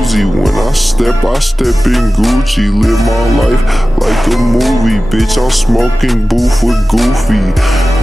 When I step, I step in Gucci. Live my life like a movie, bitch. I'm smoking booth with Goofie.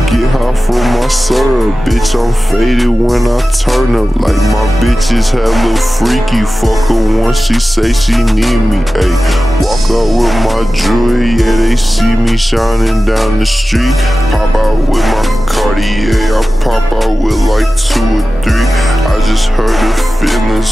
Get high from my syrup, bitch. I'm faded when I turn up. Like my bitches have hella freaky. Fuck her once she say she need me. Ayy, walk out with my jewelry, yeah, they see me shining down the street. Pop out with my Cartier, I pop out with like two or three. I just heard her feelings,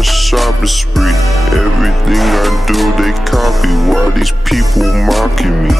a shopping spree. Everything I do, they copy. Why these people mocking me?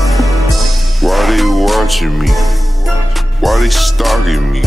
Why they watching me? Why they stalking me?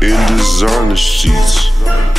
In designer sheets,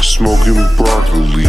smoking broccoli.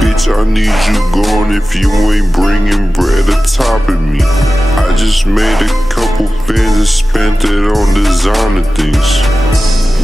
Bitch, I need you gone if you ain't bringing bread atop of me. I just made a couple bands and spent it on designer things.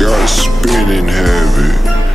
Got a spinning habit.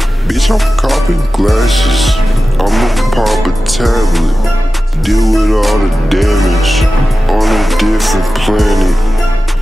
I'm copping glasses. I'ma pop a tablet. Deal with all the damage on a different planet.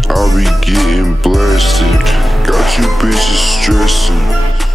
I'll be getting blasted. Got you bitches stressing.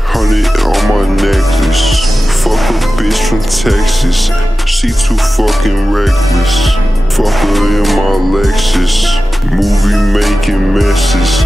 Hundred on my necklace. Fuck a bitch from Texas. She too fucking reckless. Fuck her in my Lexus. Muvee making messes.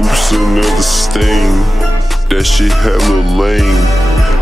Oops, another stain. That shit hella lame.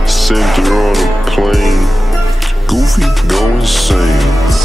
Sent her on a plane. Goofie go insane.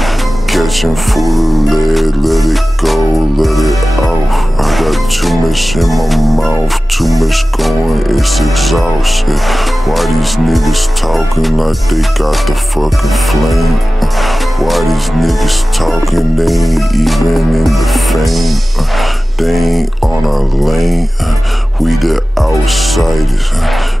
Catching full of lead, let it go, let it off. I got too much in my mouth, too much going, it's exhausted. Why these niggas talking like they got the fucking flame? Uh, Why these niggas talking, they ain't even in the fame? They ain't on our lane, uh, we the outsiders. uh,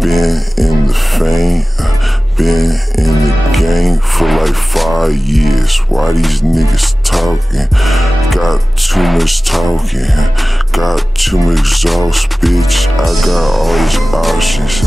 Been in the fame, uh, been in the game for like five years. Why these niggas talking? Got too much talking, got too much exhaust, bitch. I got all these options,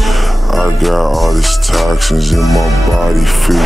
I got all these toxins in my body filled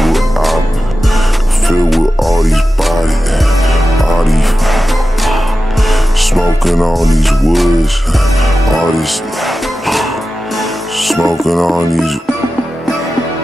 smoking on these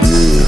yeah,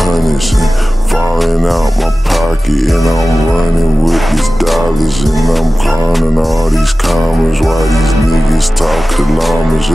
hundreds and falling out my pocket and I'm running with these dollars and I'm clowning all these commas. Why these niggas talk to llamas?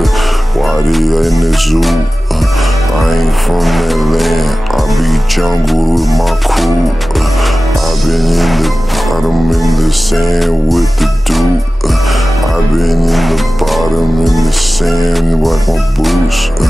Why they in the zoo? Uh, I ain't from that land. I be jungle with my crew. Uh, I've been in the bottom in the sand with the dude. Uh, I've been in the bottom in the sand my boots. Uh,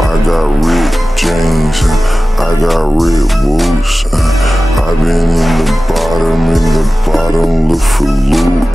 I got Rick James. Uh, I got red boots. Uh, I've been in the bottom in the bottom look for loot.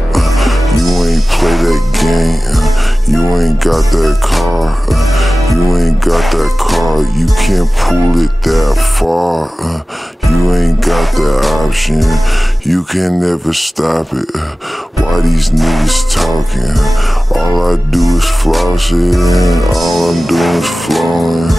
You ain't play that game. You ain't got that car. You ain't got that car. You can't pull it that far. You ain't got that option. You can never stop it. Why these niggas talking? All I do it and all I'm doing is flowing.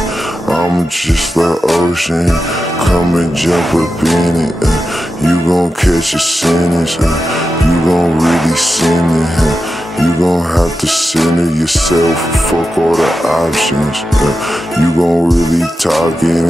I'm just like ocean, come and jump up in it. Uh, you gon' catch a sentence, uh, you gon' really sin it. Uh, you gon' have to center yourself, fuck all the options. Uh, you gon' really talk talking,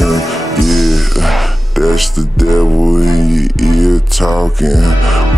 yeah. That's the devil in your ear talking.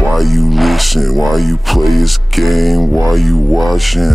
Why you listen? Why you play his game? Why you watching?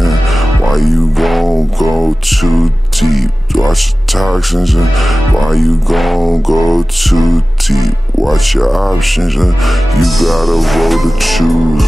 Why you gon' go too deep? Watch the toxins and why you gon' go too deep? Watch your options and you gotta roll the choose.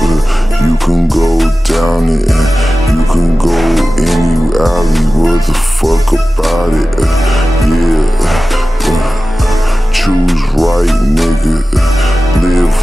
You can go down it and you can go any alley. What the fuck about it? uh,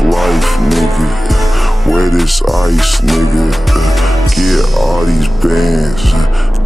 life, nigga. Wear this ice, nigga. Get all these bands.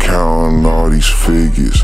Counting all these figures.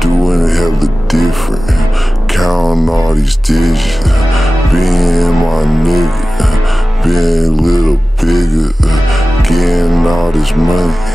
Doing hella different. Counting all these digits. Being my nigga. Being a little bigger. Getting all this money.